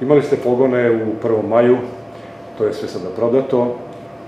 Imali ste pogone u 1. maju, to je sve sada prodato.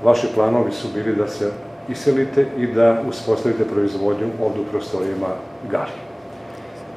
Vaši planovi su bili da se iselite i da uspostavite proizvodnju ovde u prostorijama Gali.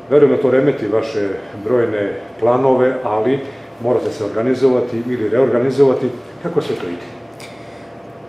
Verujem da to remeti vaše brojne planove, ali morate se organizovati ili reorganizovati. Kako sve to ide?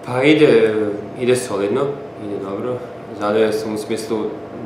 Pa ide, ide solidno, ide dobro. Zadovoljan sam u smislu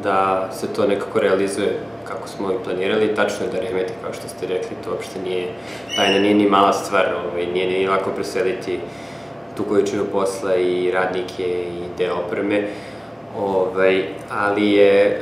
da se to nekako realizuje kako smo i planirali. Tačno je da remeti, kao što ste rekli, to uopšte nije, tajna nije ni mala stvar, ovaj, nije ni lako preseliti tu količinu posla i radnike i deo opreme. Ovaj, ali je e,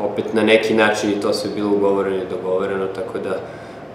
opet na neki način i to sve bilo ugovoreno i dogovoreno, tako da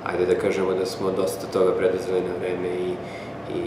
ajde da kažemo da smo dosta toga predazali na vreme i, i,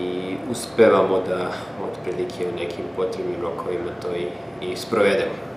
i uspevamo da otprilike u nekim potrebnim rokovima to i, i sprovedemo.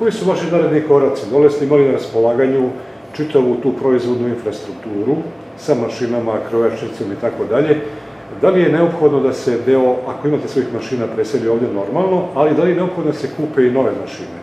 Koji su vaši naredni koraci? Dole ste imali na raspolaganju čitavu tu proizvodnu infrastrukturu sa mašinama, krojačnicom i tako dalje. Da li je neophodno da se deo, ako imate svojih mašina, preseli ovde normalno, ali da li je neophodno da se kupe i nove mašine?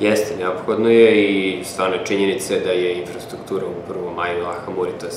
Jeste, neophodno je i stvarno činjenica da je infrastruktura u prvom maju Ahamuri, to je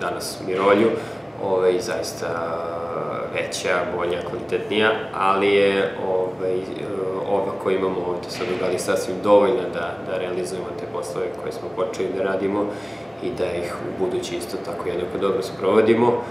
danas Mirolju, ovaj, zaista veća, bolja, kvalitetnija, ali je ovaj, ova koju imamo ovde sad u Gali sasvim dovoljna da, da realizujemo te poslove koje smo počeli da radimo i da ih u budući isto tako jednako dobro sprovodimo.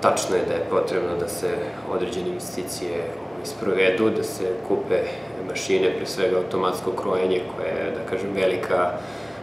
Tačno je da je potrebno da se određene investicije ovaj, sprovedu, da se kupe mašine, pre svega automatsko krojenje, koje je, da kažem, velika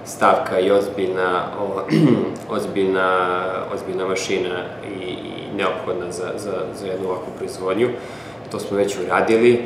stavka i ozbiljna, o, ozbiljna, ozbiljna mašina i, i neophodna za, za, za jednu ovakvu proizvodnju. To smo već uradili, e,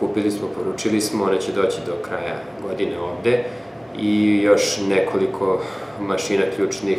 kupili smo, poručili smo, ona će doći do kraja godine ovde i još nekoliko mašina ključnih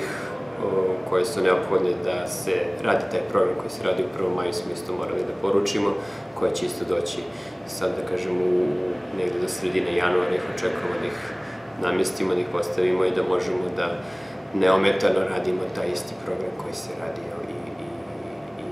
koje su neophodne da se radi taj program koji se radi u 1. maju smo isto morali da poručimo, koje će isto doći sad da kažem u negde do sredine januara ih očekujemo da ih namestimo, da ih postavimo i da možemo da neometano radimo taj isti program koji se radi i, i, i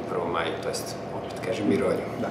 u 1. maju, to jest opet kažem i rolju. Da.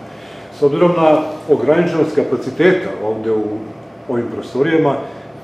S obzirom na ograničenost kapaciteta ovde u ovim prostorijama,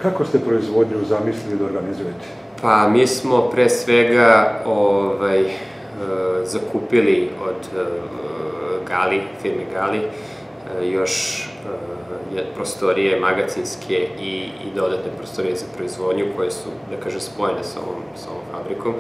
kako ste proizvodnju zamislili da organizujete? Pa mi smo pre svega ovaj, e, zakupili od e, Gali, firme Gali, e, još prostorije magacinske i, i dodatne prostorije za proizvodnju koje su, da kažem, spojene sa ovom, sa ovom fabrikom.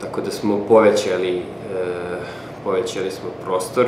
Tako da smo povećali, povećali smo prostor,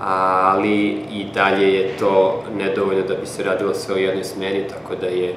ali i dalje je to nedovoljno da bi se radilo sve u jednoj smeni, tako da je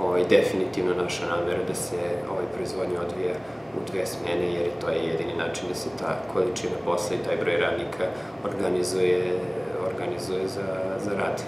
ovaj, definitivno naša namera da se ovaj proizvodnja odvija u dve smene, jer to je jedini način da se ta količina posla i taj broj radnika organizuje, organizuje za, za rad.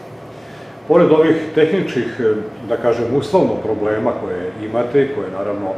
Pored ovih tehničkih, da kažem, uslovno problema koje imate, koje naravno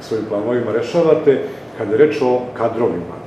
svojim planovima rešavate, kada je reč o kadrovima,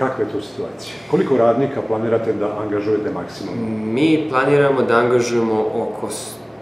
kakva je to situacija? Koliko radnika planirate da angažujete maksimum? Mi planiramo da angažujemo oko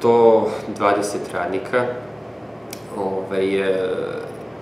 120 radnika. Ovaj,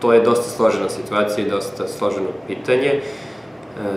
to je dosta složena situacija i dosta složeno pitanje. E,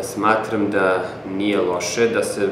smatram da nije loše da se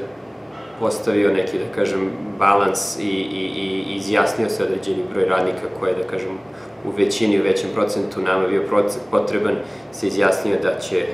postavio neki, da kažem, balans i, i, i izjasnio se određeni broj radnika koje, da kažem, u većini, u većem procentu nama bio potreban, se izjasnio da će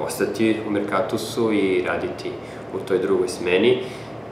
ostati u Merkatusu i raditi u toj drugoj smeni.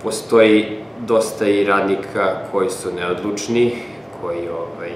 Postoji dosta i radnika koji su neodlučni, koji ovaj,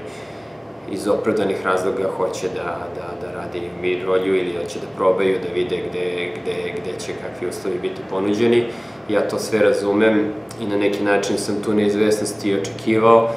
iz opravdanih razloga hoće da, da, da radi u mirolju ili hoće da probaju, da vide gde, gde, gde će kakvi uslovi biti ponuđeni. Ja to sve razumem i na neki način sam tu neizvesnosti očekivao,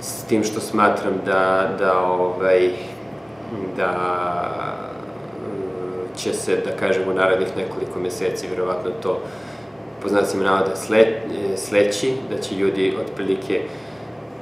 s tim što smatram da, da, ovaj, da će se, da kažemo, u narednih nekoliko meseci verovatno to po znacima navoda sle, sleći, da će ljudi otprilike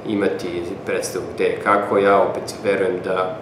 imati predstavu gde kako. Ja opet verujem da,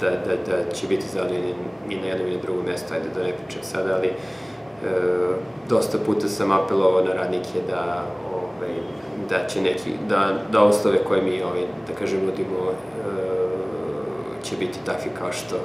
da, da, da će biti zadovoljeni i na jednom i na drugom mestu, ajde da ne pričam sada, ali e, dosta puta sam apelovao na radnike da ovaj, da će neki, da, da uslove koje mi, ovaj, da kažem, nudimo, e, će biti takvi kao što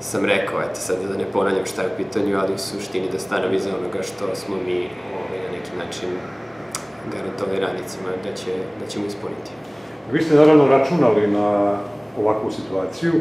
sam rekao, eto sad da ne ponavljam šta je u pitanju, ali u suštini da stanem iza onoga što smo mi ovaj, na neki način garantovali radnicima da, će, da ćemo ispuniti. Vi ste naravno računali na ovakvu situaciju,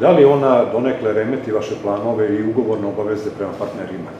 da li ona donekle remeti vaše planove i ugovorne obaveze prema partnerima?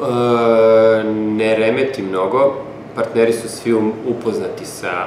E, ne remeti mnogo, partneri su svi upoznati sa,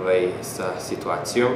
ovaj, sa situacijom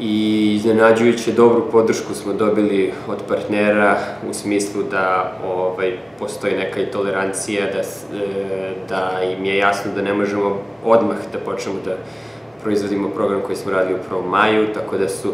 i iznenađujuće dobru podršku smo dobili od partnera u smislu da ovaj, postoji neka i tolerancija, da, e, da im je jasno da ne možemo odmah da počnemo da proizvodimo program koji smo radili u 1. maju, tako da su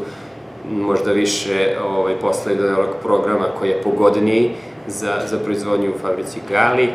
možda više ovaj, poslali do ovog programa koji je pogodniji za, za proizvodnju u fabrici Gali. E,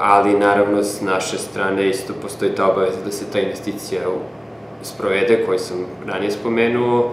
ali naravno s naše strane isto postoji ta obaveza da se ta investicija sprovede, koju sam ranije spomenuo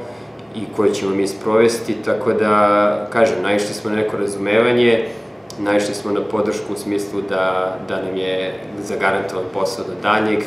i koju ćemo mi sprovesti, tako da, kažem, naišli smo na neko razumevanje, naišli smo na podršku u smislu da, da nam je zagarantovan posao do daljeg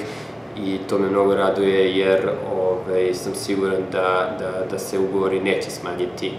i to me mnogo raduje jer ove, sam siguran da, da, da se ugovori neće smanjiti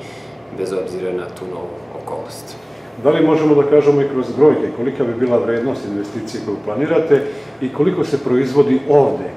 bez obzira na tu novu okolnost. Da li možemo da kažemo i kroz brojke kolika bi bila vrednost investicije koju planirate i koliko se proizvodi ovde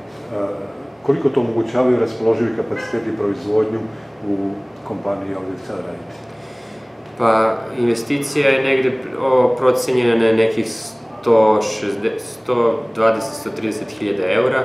koliko to omogućavaju raspoloživi kapaciteti proizvodnju u kompaniji ovde sad radite? Pa, investicija je negde procenjena na nekih 120-130 hiljada eura.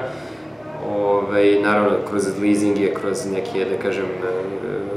Ove, naravno, kroz leasing je, kroz neke, da kažem,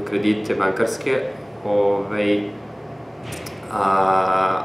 kredite bankarske. Ove, a,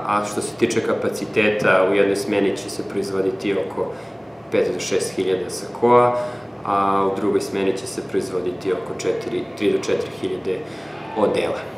a što se tiče kapaciteta, u jednoj smeni će se proizvoditi oko 5 do 6 hiljada sakoa, a u drugoj smeni će se proizvoditi oko 4, 3 do 4 hiljade odela.